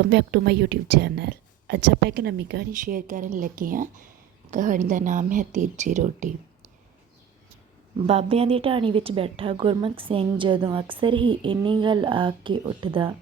Welcome back to my YouTube channel ਅੱਜ ਆਪਾਂ ਇੱਕ ਨਵੀਂ ਕਹਾਣੀ ਸ਼ੇਅਰ ਕਰਨ ਲੱਗੇ ਹਾਂ। ਕਹਾਣੀ ਦਾ ਨਾਮ ਹੈ ਤੀਜੀ ਰੋਟੀ। ਬਾਬਿਆਂ ਦੀ ਢਾਣੀ ਵਿੱਚ ਬੈਠਾ ਗੁਰਮੁਖ ਸਿੰਘ ਜਦੋਂ ਅਕਸਰ ਹੀ ਇੰਨੀ ਗੱਲ ਆ ਕੇ ਉੱਠਦਾ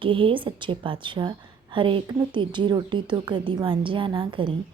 ਕਿ ਹੇ ਸੱਚੇ ਪਾਤਸ਼ਾਹ, ਹਰੇਕ ਨੂੰ ਤੀਜੀ ਰੋਟੀ ਤੋਂ ਕਦੀ ਵਾਂਝਿਆ ਨਾ ਕਰੀ,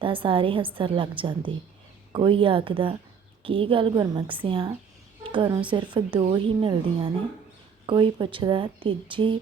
ਤਾਂ ਸਾਰੇ ਹੱਸਣ ਲੱਗ ਜਾਂਦੇ। ਕੋਈ ਆਖਦਾ, ਕੀ ਗੱਲ ਗੁਰਮੁਖ ਸਿਆਂ? ਘਰੋਂ ਸਿਰਫ ਦੋ ਹੀ ਮਿਲਦੀਆਂ ਨੇ? ਕੋਈ ਪੁੱਛਦਾ, ਤੀਜੀ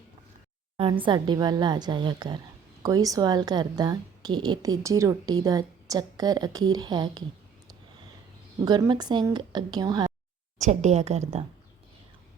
ਆਣ ਸਾਡੇ ਵੱਲ ਆ ਜਾਇਆ ਕਰ। ਕੋਈ ਸਵਾਲ ਕਰਦਾ ਕਿ ਇਹ ਤੀਜੀ ਰੋਟੀ ਦਾ ਚੱਕਰ ਅਖੀਰ ਹੈ ਕੀ? ਗੁਰਮੁਖ ਸਿੰਘ ਅੱਗਿਓਂ ਹੱਥ ਛੱਡਿਆ ਕਰਦਾ।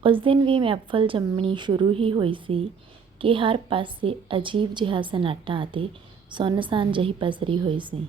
ਉਸ ਦਿਨ ਵੀ ਮਹਿਫਲ ਜੰਮਣੀ ਸ਼ੁਰੂ ਹੀ ਹੋਈ ਸੀ ਕਿ ਹਰ ਪਾਸੇ ਅਜੀਬ ਜਿਹਾ ਸਨਾਟਾ ਅਤੇ ਸੁੰਨਸਾਨ ਜਿਹੀ ਪਸਰੀ ਹੋਈ ਸੀ।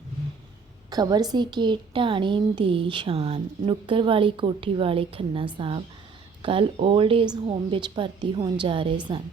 ਖਬਰ ਸੀ ਕਿ ਢਾਣੀ ਦੀ ਸ਼ਾਨ, ਨੁੱਕਰ ਵਾਲੀ ਕੋਠੀ ਵਾਲੇ ਖੰਨਾ ਸਾਹਿਬ ਕੱਲ 올ਡ ਏਜ ਹੋਮ ਵਿੱਚ ਭਰਤੀ ਹੋਣ ਜਾ ਰਹੇ ਸਨ।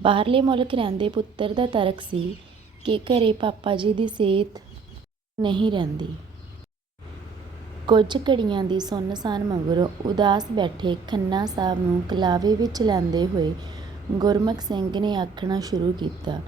ਬਾਹਰਲੇ ਮੁਲਕ ਰਹਿੰਦੇ ਪੁੱਤਰ ਦਾ ਤਰਕ ਸੀ ਕਿ ਘਰੇ ਪਾਪਾ ਜੀ ਦੀ ਸਿਹਤ ਨਹੀਂ ਰਹਿੰਦੀ। ਕੁਝ ਘੜੀਆਂ ਦੀ ਸੁੰਨਸਾਨ ਮਗਰੋਂ ਉਦਾਸ ਬੈਠੇ ਖੰਨਾ ਸਾਹਿਬ ਨੂੰ ਕਲਾਵੇ ਵਿੱਚ ਲੈਂਦੇ ਹੋਏ ਗੁਰਮੁਖ ਸਿੰਘ ਨੇ ਆਖਣਾ ਸ਼ੁਰੂ ਕੀਤਾ,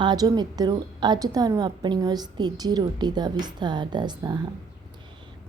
ਆਜੋ ਮਿੱਤਰੋ, ਅੱਜ ਤੁਹਾਨੂੰ ਆਪਣੀ ਉਸ ਤੀਜੀ ਰੋਟੀ ਦਾ ਵਿਸਥਾਰ ਦੱਸਦਾ ਹਾਂ।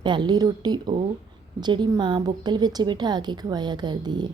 ਪਹਿਲੀ ਰੋਟੀ ਉਹ ਜਿਹੜੀ ਮਾਂ ਬੁੱਕਲ ਵਿੱਚ ਬਿਠਾ ਕੇ ਖਵਾਇਆ ਕਰਦੀ ਏ।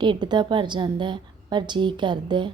ਢਿੱਡ ਤਾਂ ਭਰ ਜਾਂਦਾ ਪਰ ਜੀ ਕਰਦਾ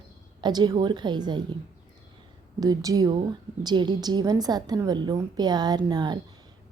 ਅਜੇ ਹੋਰ ਖਾਈ ਜਾਈਏ। ਦੂਜੀ ਉਹ ਜਿਹੜੀ ਜੀਵਨ ਸਾਥਣ ਵੱਲੋਂ ਪਿਆਰ ਨਾਲ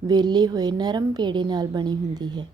ਵੇਲੇ ਹੋਏ ਨਰਮ ਪੇੜੇ ਨਾਲ ਬਣੀ ਹੁੰਦੀ ਹੈ,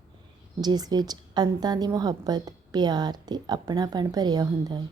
ਜਿਸ ਵਿੱਚ ਅੰਤਾਂ ਦੀ ਮੁਹੱਬਤ, ਪਿਆਰ ਤੇ ਆਪਣਾਪਣ ਭਰਿਆ ਹੁੰਦਾ ਹੈ।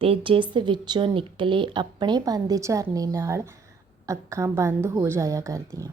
ਤੇ ਜਿਸ ਵਿੱਚੋਂ ਨਿਕਲੇ ਆਪਣੇਪਨ ਦੇ ਝਰਨੇ ਨਾਲ ਅੱਖਾਂ ਬੰਦ ਹੋ ਜਾਇਆ ਕਰਦੀਆਂ।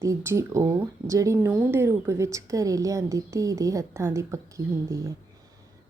ਤੀਜੀ ਉਹ ਜਿਹੜੀ ਨੂੰਹ ਦੇ ਰੂਪ ਵਿੱਚ ਘਰੇ ਲਿਆਂਦੀ ਧੀ ਦੇ ਹੱਥਾਂ ਦੀ ਪੱਕੀ ਹੁੰਦੀ ਹੈ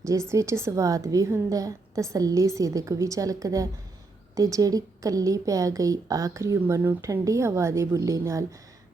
ਜਿਸ ਵਿੱਚ ਸਵਾਦ ਵੀ ਹੁੰਦਾ ਤਸੱਲੀ, ਸਿਦਕ ਵੀ ਝਲਕਦਾ ਅਤੇ ਜਿਹੜੀ ਇਕੱਲੀ ਪੈ ਗਈ ਆਖਰੀ ਉਮਰ ਨੂੰ ਠੰਡੀ ਹਵਾ ਦੇ ਬੁੱਲੇ ਨਾਲ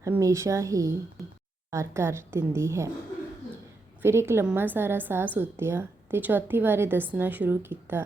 ਹਮੇਸ਼ਾ ਹੀ ਪਾਰ ਕਰ ਦਿੰਦੀ ਹੈ। ਫਿਰ ਇੱਕ ਲੰਮਾ ਸਾਰਾ ਸਾਹ ਸੁੱਤਿਆ ਅਤੇ ਚੌਥੀ ਵਾਰੇ ਦੱਸਣਾ ਸ਼ੁਰੂ ਕੀਤਾ,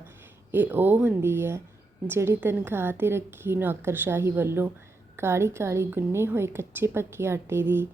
ਇਹ ਉਹ ਹੁੰਦੀ ਹੈ ਜਿਹੜੀ ਤਨਖਾਹ ਤੇ ਰੱਖੀ ਨੌਕਰਸ਼ਾਹੀ ਵੱਲੋਂ ਕਾਲੀ ਕਾਲੀ ਗੁੰਨੇ ਹੋਏ ਕੱਚੇ ਪੱਕੇ ਆਟੇ ਦੀ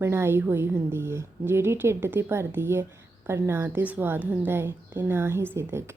ਬਣਾਈ ਹੋਈ ਹੁੰਦੀ ਹੈ, ਜਿਹੜੀ ਢਿੱਡ ਤੇ ਭਰਦੀ ਹੈ ਪਰ ਨਾ ਤਾਂ ਸਵਾਦ ਹੁੰਦਾ ਹੈ ਅਤੇ ਨਾ ਹੀ ਸਿਦਕ।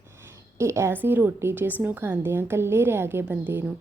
ਇਹ ਐਸੀ ਰੋਟੀ ਜਿਸ ਨੂੰ ਖਾਂਦਿਆਂ ਇਕੱਲੇ ਰਹਿ ਗਏ ਬੰਦੇ ਨੂੰ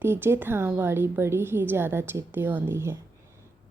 ਤੀਜੇ ਥਾਂ ਵਾਲੀ ਬੜੀ ਹੀ ਜ਼ਿਆਦਾ ਚੇਤੇ ਆਉਂਦੀ ਹੈ।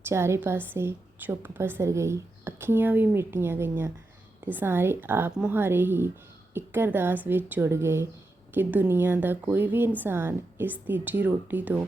ਚਾਰੇ ਪਾਸੇ ਚੁੱਪ ਪਸਰ ਗਈ, ਅੱਖੀਆਂ ਵੀ ਮਿਟੀਆਂ ਗਈਆਂ ਅਤੇ ਸਾਰੇ ਆਪ ਮੁਹਾਰੇ ਹੀ ਇੱਕ ਅਰਦਾਸ ਵਿੱਚ ਜੁੜ ਗਏ ਕਿ ਦੁਨੀਆ ਦਾ ਕੋਈ ਵੀ ਇਨਸਾਨ ਇਸ ਤੀਜੀ ਰੋਟੀ ਤੋਂ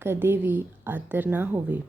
ਕਦੇ ਵੀ ਆਦਰ ਨਾ ਹੋਵੇ।